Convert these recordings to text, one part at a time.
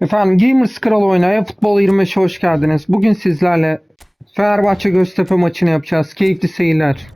Efendim Gamers Kral oynaya Futbol 25'e hoş geldiniz. Bugün sizlerle Fenerbahçe Göztepe maçını yapacağız. Keyifli seyirler.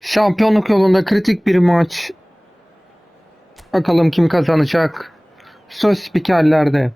Şampiyonluk yolunda kritik bir maç. Bakalım kim kazanacak. Söz spikerlerde.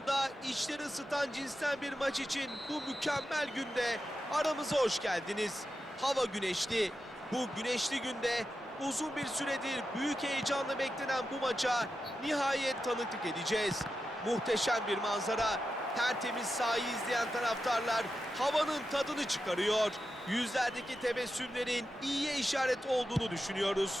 Maç için bu mükemmel günde aramıza hoş geldiniz. Hava güneşli. Bu güneşli günde uzun bir süredir büyük heyecanla beklenen bu maça nihayet tanıklık edeceğiz. Muhteşem bir manzara. Tertemiz sahayı izleyen taraftarlar havanın tadını çıkarıyor. Yüzlerdeki tebessümlerin iyiye işaret olduğunu düşünüyoruz.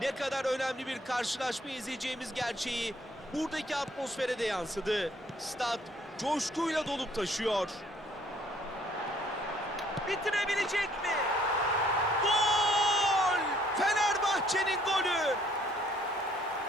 ne kadar önemli bir karşılaşma izleyeceğimiz gerçeği buradaki atmosfere de yansıdı. Stat coşkuyla dolup taşıyor. Bitirebilecek mi? Gol! Fenerbahçe'nin golü!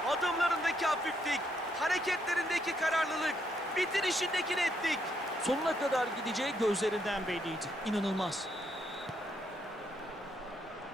Adımlarındaki hafiflik, hareketlerindeki kararlılık, bitirişindeki netlik. Sonuna kadar gideceği gözlerinden belliydi. İnanılmaz.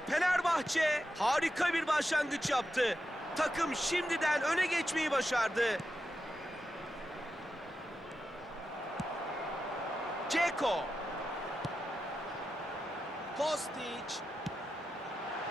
Fenerbahçe harika bir başlangıç yaptı. Takım şimdiden öne geçmeyi başardı. Ceko. Kostic.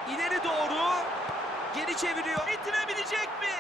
İleri doğru. Geri çeviriyor. Bitirebilecek mi?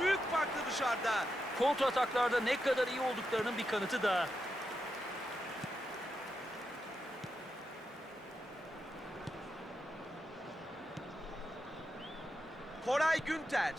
Büyük farklı dışarıda. Kontra ataklarda ne kadar iyi olduklarının bir kanıtı daha. Koray Günter.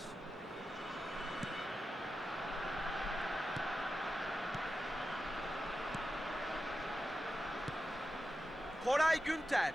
Koray Günter.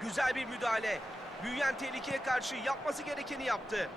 Güzel bir müdahale. Büyüyen tehlikeye karşı yapması gerekeni yaptı.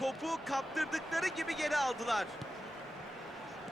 Topu kaptırdıkları gibi geri aldılar.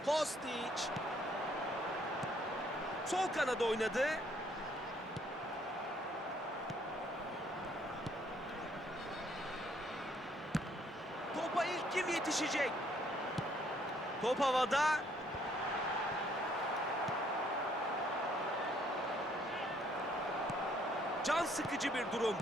Kostic. Sol kanada oynadı. Topa ilk kim yetişecek? Top havada. Can sıkıcı bir durum.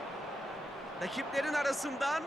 Rakiplerin arasından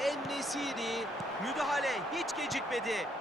En-Nesyri müdahale hiç gecikmedi.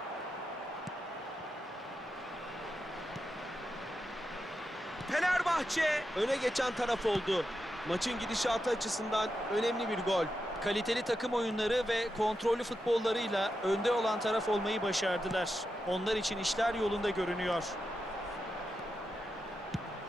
Fenerbahçe öne geçen taraf oldu. Maçın gidişatı açısından önemli bir gol. Kaliteli takım oyunları ve kontrollü futbollarıyla önde olan taraf olmayı başardılar. Onlar için işler yolunda görünüyor.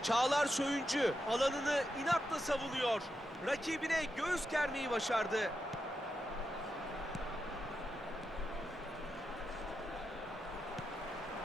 Çağlar Söyüncü alanını inatla savunuyor. Rakibine göğüs germeyi başardı.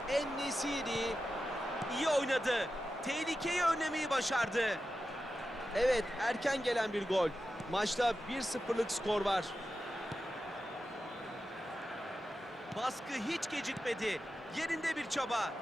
En-Nesyri iyi oynadı. Tehlikeyi önlemeyi başardı. Evet erken gelen bir gol. Maçta 1-0'lık skor var. Baskı hiç gecikmedi. Yerinde bir çaba.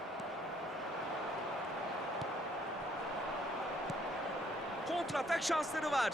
Kontratak şansları var.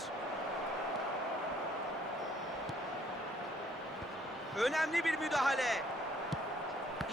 Önemli bir müdahale.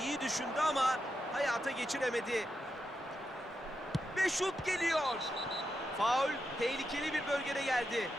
İyi düşündü ama hayata geçiremedi. Ve şut geliyor. Faul tehlikeli bir bölgede geldi.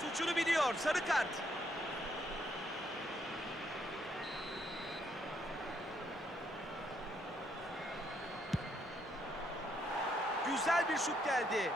Suçunu biliyor. Sarı kart. Güzel bir şut geldi.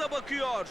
da bakıyor.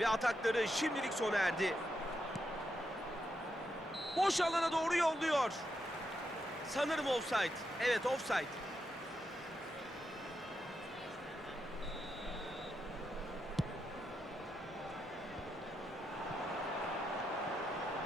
Ve atakları şimdilik sona erdi. Boş alana doğru yolluyor. Sanırım offside. Evet offside.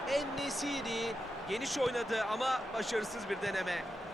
En Nesiri geniş oynadı ama başarısız bir deneme.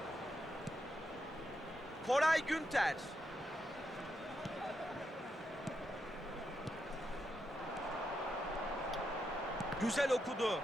Koray Günter. Güzel okudu.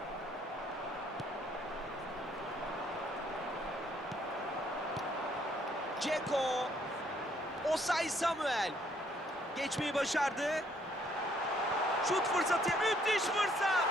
Ceko. Osay Samuel. Geçmeyi başardı. Şut fırsatı. Müthiş fırsat.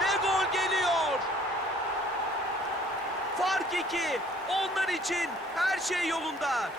Ve gol geliyor. Fark 2. Onlar için her şey yolunda.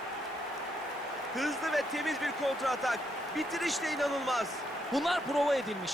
Hızlı ve temiz bir kontra atak. Bitiriş de inanılmaz. Bunlar prova edilmiş.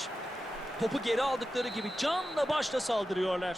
Topu geri aldıkları gibi canla başla saldırıyorlar.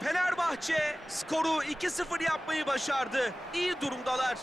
Fenerbahçe skoru 2-0 yapmayı başardı. İyi durumdalar.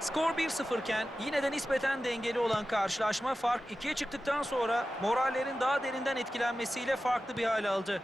Skor 1-0 iken yine de nispeten dengeli olan karşılaşma fark 2'ye çıktıktan sonra morallerin daha derinden etkilenmesiyle farklı bir hal aldı.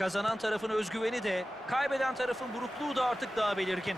Kazanan tarafın özgüveni de, kaybeden tarafın burukluğu da artık daha belirgin.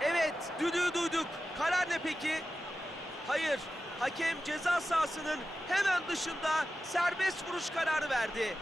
Evet, düdüğü duyduk. Karar ne peki? Hayır, hakem ceza sahasının hemen dışında serbest vuruş kararı verdi.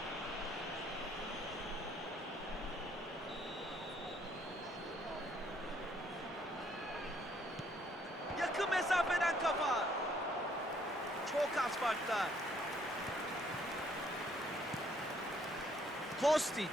Kostic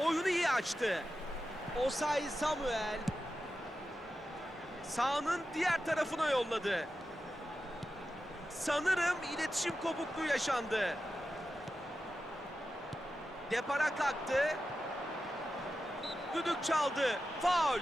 oyunu iyi açtı. Osay Samuel Sağının diğer tarafına yolladı. Sanırım iletişim kopukluğu yaşandı. Depara kalktı. Düdük çaldı. Faul.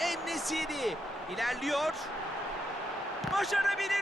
En-Nesyri ilerliyor. Başarabilir?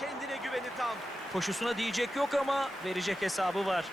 Kendine güveni tam. Koşusuna diyecek yok ama verecek hesabı var.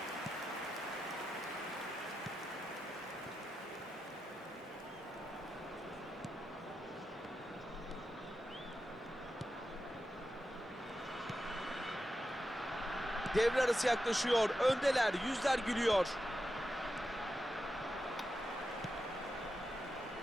Devre arası yaklaşıyor. Öndeler. Yüzler gülüyor.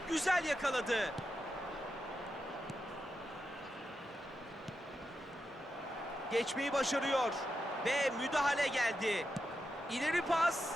Güzel yakaladı. Geçmeyi başarıyor. Ve müdahale geldi. İleri pas.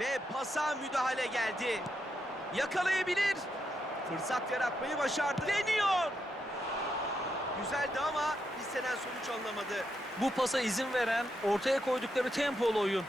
Ve pasa müdahale geldi. Yakalayabilir. Fırsat yaratmayı başardı. Deniyor. Güzeldi ama istenen sonuç alınamadı. Bu pasa izin veren ortaya koydukları tempolu oyun.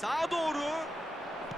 Sağa doğru.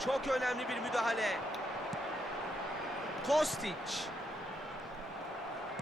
Çok önemli bir müdahale. Kostic.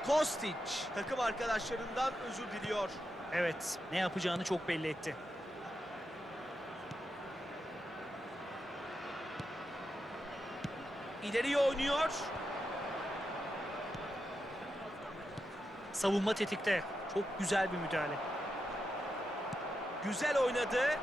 Kostic takım arkadaşlarından özür diliyor. Evet, ne yapacağını çok belli etti. İleriye oynuyor. Savunma tetikte. Çok güzel bir müdahale. Güzel oynadı.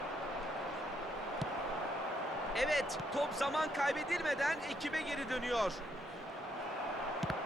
Evet, top zaman kaybedilmeden ekibe geri dönüyor.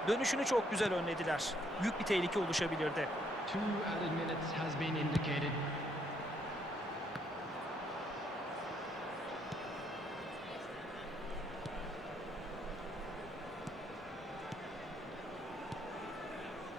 Dönüşünü çok güzel önlediler. Büyük bir tehlike oluşabilirdi.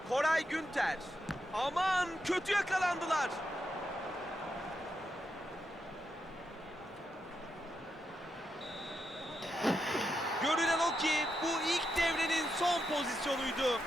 Koray Günter. Aman kötü yakalandılar. Görünen o ki bu ilk devrenin son pozisyonuydu.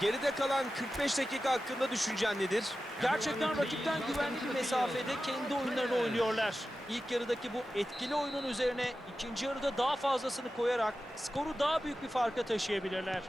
Geride kalan 45 dakika hakkında düşüncen nedir? Gerçekten rakipten güvenli bir mesafede kendi oyunlarını oynuyorlar. İlk yarıdaki bu etkili oyunun üzerine ikinci yarıda daha fazlasını koyarak skoru daha büyük bir farka taşıyabilirler.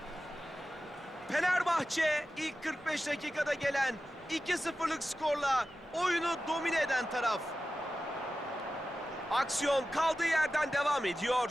Fenerbahçe ilk 45 dakikada gelen 2-0'lık skorla oyunu domine eden taraf. Aksiyon kaldığı yerden devam ediyor.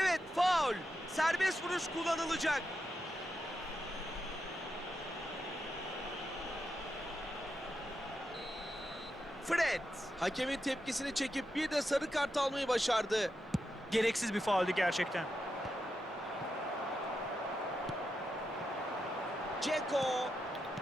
Evet faul. Serbest vuruş kullanılacak. Fred hakemin tepkisini çekip bir de sarı kart almayı başardı. Gereksiz bir fauldü gerçekten. Ceko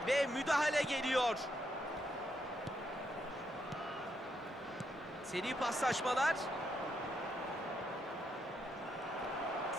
ve müdahale geliyor. Seri paslaşmalar.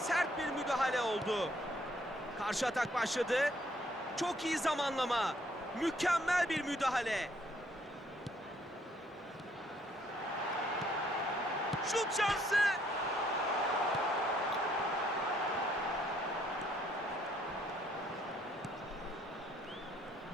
Sert bir müdahale oldu. Karşı atak başladı. Çok iyi zamanlama. Mükemmel bir müdahale. Şut şansı.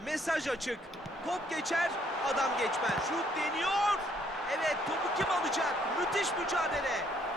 Mesaj açık. Top geçer, adam geçmez. Şut deniyor. Evet, topu kim alacak? Müthiş mücadele.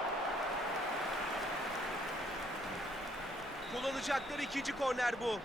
Kullanacakları ikinci korner bu.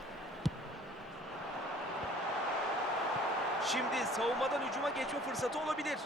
Şimdi savunmadan hücuma geçme fırsatı olabilir.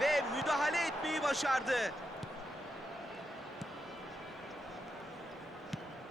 Ve müdahale etmeyi başardı.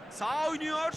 Sağ oynuyor.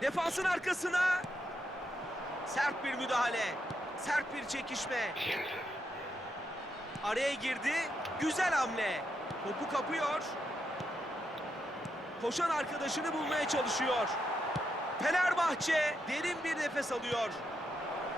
Defansın arkasına. Sert bir müdahale. Sert bir çekişme. Araya girdi. Güzel hamle. Topu kapıyor. Koşan arkadaşını bulmaya çalışıyor. Fenerbahçe derin bir nefes alıyor.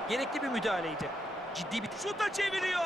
Gerekli bir müdahaleydi. Ciddi bir Şuta çeviriyor.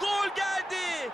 Gol geldi.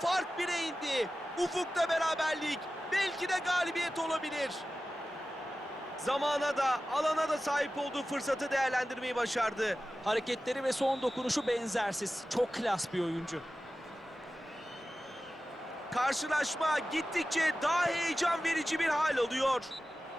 Fark bire indi. Ufukta beraberlik. Belki de galibiyet olabilir. Zamana da alana da sahip olduğu fırsatı değerlendirmeyi başardı. hareketleri ve son dokunuşu benzersiz. Çok klas bir oyuncu. Karşılaşma gittikçe daha heyecan verici bir hal alıyor.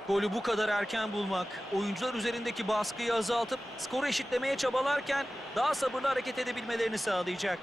Golü bu kadar erken bulmak, oyuncular üzerindeki baskıyı azaltıp skoru eşitlemeye çabalarken daha sabırlı hareket edebilmelerini sağlayacak.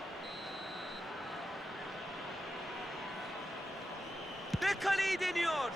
Ve kaleyi deniyor.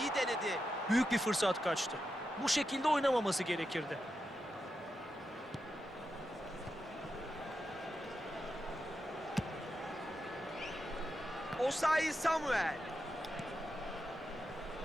İyi denedi. Büyük bir fırsat kaçtı. Bu şekilde oynamaması gerekirdi. Osayi Samuel.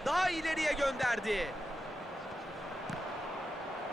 Daha ileriye gönderdi.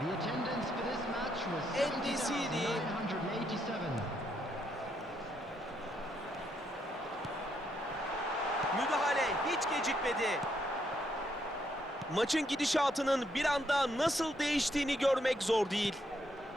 The attendance for this match was En-Nesyri. 70,987. Müdahale hiç gecikmedi. Maçın gidişatının bir anda nasıl değiştiğini görmek zor değil.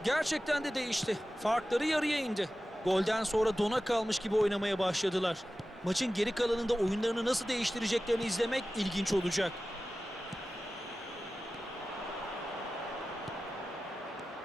Gerçekten de değişti. Farkları yarıya indi. Golden sonra dona kalmış gibi oynamaya başladılar. Maçın geri kalanında oyunlarını nasıl değiştireceklerini izlemek ilginç olacak.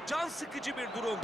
Can sıkıcı bir durum.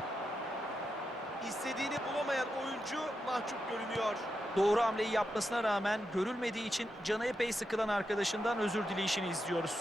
İstediğini bulamayan oyuncu mahcup görünüyor. Doğru hamleyi yapmasına rağmen görülmediği için canı epey sıkılan arkadaşından özür dileyişini izliyoruz.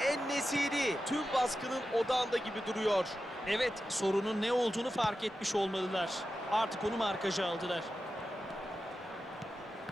En Nesiri tüm baskının odağında gibi duruyor. Evet, sorunun ne olduğunu fark etmiş olmalılar. Artık onu markaja aldılar.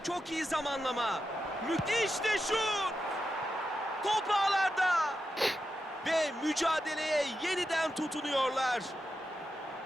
Çok iyi zamanlama. Müthiş de şut. Top ağlarda. Ve mücadeleye yeniden tutunuyorlar.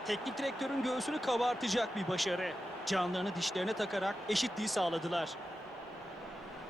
Teknik direktörün göğsünü kabartacak bir başarı. Canlarını dişlerine takarak eşitliği sağladılar.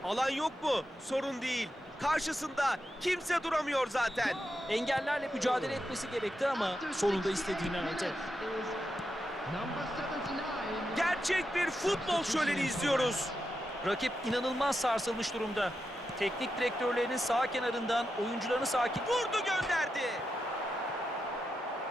Alan yok mu? Sorun değil. Karşısında kimse duramıyor zaten. Engellerle mücadele etmesi gerekti ama sonunda 66 istediğini aldı. is number 79. Gerçek bir futbol şöleni izliyoruz. Rakip inanılmaz sarsılmış durumda. Teknik direktörlerinin sağ kenarından oyuncularını sakin... Vurdu gönderdi.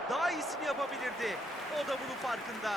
Daha iyisini yapabilirdi. O da bunun farkında.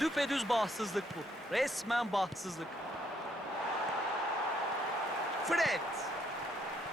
Düpedüz bahtsızlık bu. Resmen bahtsızlık. Fred.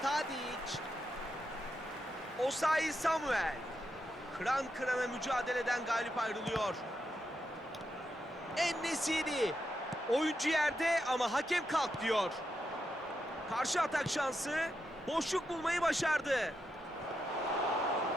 Tadic. Osayi Samuel. Kıran kırana mücadeleden galip ayrılıyor. En-Nesyri. Oyuncu yerde ama hakem kalk diyor. Karşı atak şansı. Boşluk bulmayı başardı.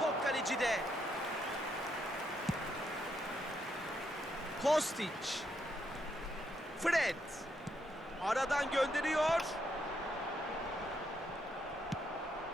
Top kalecide. Kostic. Fred. Aradan gönderiyor.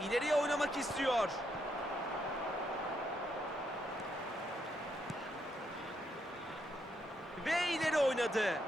İleriye oynamak istiyor. Ve ileri oynadı.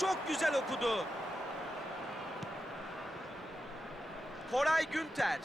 Çok güzel okudu. Koray Günter.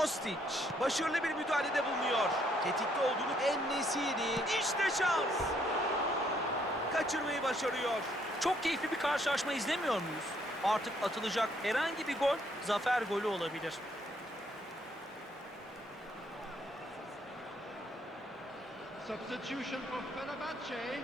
Kostic başarılı bir müdahalede bulunuyor. Tetikte olduğunu en nesiri. İşte şans. Kaçırmayı başarıyor. Çok keyifli bir karşılaşma izlemiyor muyuz? Artık atılacak herhangi bir gol zafer golü olabilir. Substitution for Fenerbahce.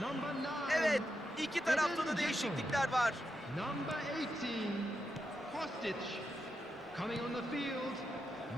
Number 9. Evet, iki tarafta da değişiklikler var. Number 18. Kostic. Coming on the field.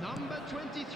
Number 23.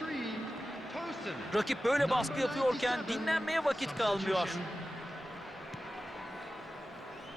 Tosin. Rakip böyle baskı yapıyorken 97. dinlenmeye vakit kalmıyor.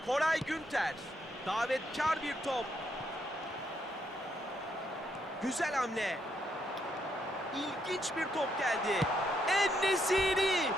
Koray Günter. Davetkar bir top. Güzel hamle. İlginç bir top geldi. En-Nesyri.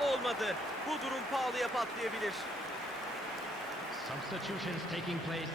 Olmadı. Bu durum pahalıya patlayabilir. Substitutions taking place.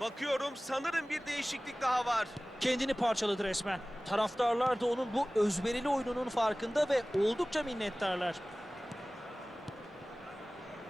Bakıyorum sanırım bir değişiklik daha var. Kendini parçaladı resmen. Taraftarlar da onun bu özverili oyununun farkında ve oldukça minnettarlar.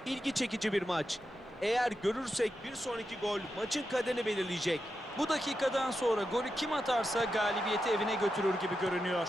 İlgi çekici bir maç. Eğer görürsek bir sonraki gol maçın kaderini belirleyecek. Bu dakikadan sonra golü kim atarsa galibiyeti evine götürür gibi görünüyor.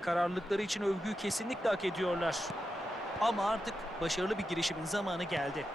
Kararlılıkları için övgüyü kesinlikle hak ediyorlar. Ama artık başarılı bir girişimin zamanı geldi.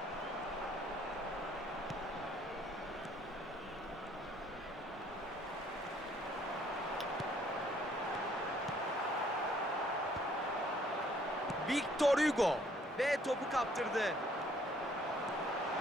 Victor Hugo ve topu kaptırdı.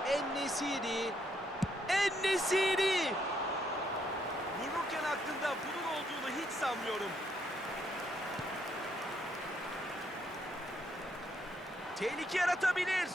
En-Nesyri. En-Nesyri. Vururken aklında bunun olduğunu hiç sanmıyorum. Tehlike yaratabilir.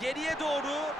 Geriye doğru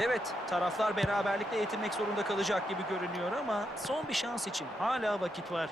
Evet, taraflar beraberlikle yetinmek zorunda kalacak gibi görünüyor ama son bir şans için hala vakit var.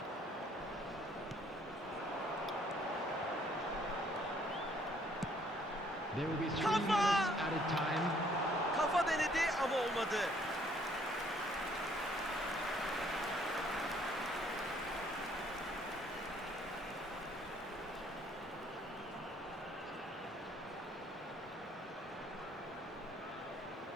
Kafa! kafa denedi ama olmadı.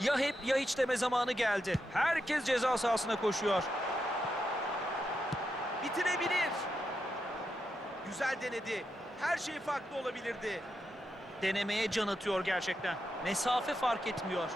Ya hep ya hiç deme zamanı geldi. Herkes ceza sahasına koşuyor. Bitirebilir. Güzel denedi. Her şey farklı olabilirdi. Denemeye can atıyor gerçekten. Mesafe fark etmiyor.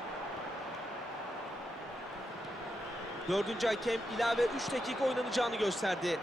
Dördüncü hakem ilave 3 dakika oynanacağını gösterdi.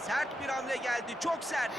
Sert bir hamle geldi. Çok sert.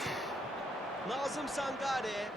Nazım Sangare.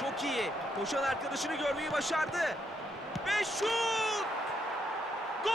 Çok iyi. Koşan arkadaşını görmeyi başardı. Ve şut! Gol!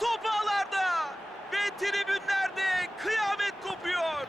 Top ağlarda! Ve tribünlerde kıyamet kopuyor.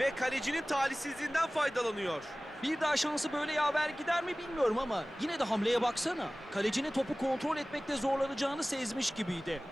Ve kalecinin talihsizliğinden faydalanıyor. Bir daha şansı böyle yaver gider mi bilmiyorum ama yine de hamleye baksana. Kalecinin topu kontrol etmekte zorlanacağını sezmiş gibiydi.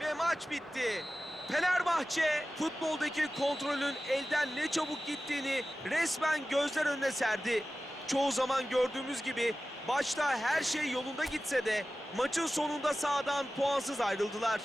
Ve maç bitti. Fenerbahçe futboldaki kontrolün elden ne çabuk gittiğini resmen gözler önüne serdi. Çoğu zaman gördüğümüz gibi başta her şey yolunda gitse de maçın sonunda sahadan puansız ayrıldılar.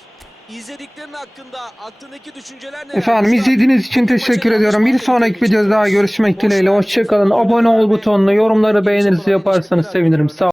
İzlediklerin hakkında aklındaki düşünceler neler? Efendim izlediğiniz için teşekkür ediyorum. Bir sonraki videoda daha görüşmek dileğiyle. Hoşçakalın. Abone ol butonuna yorumları beğeninizi yaparsanız sevinirim. Sağ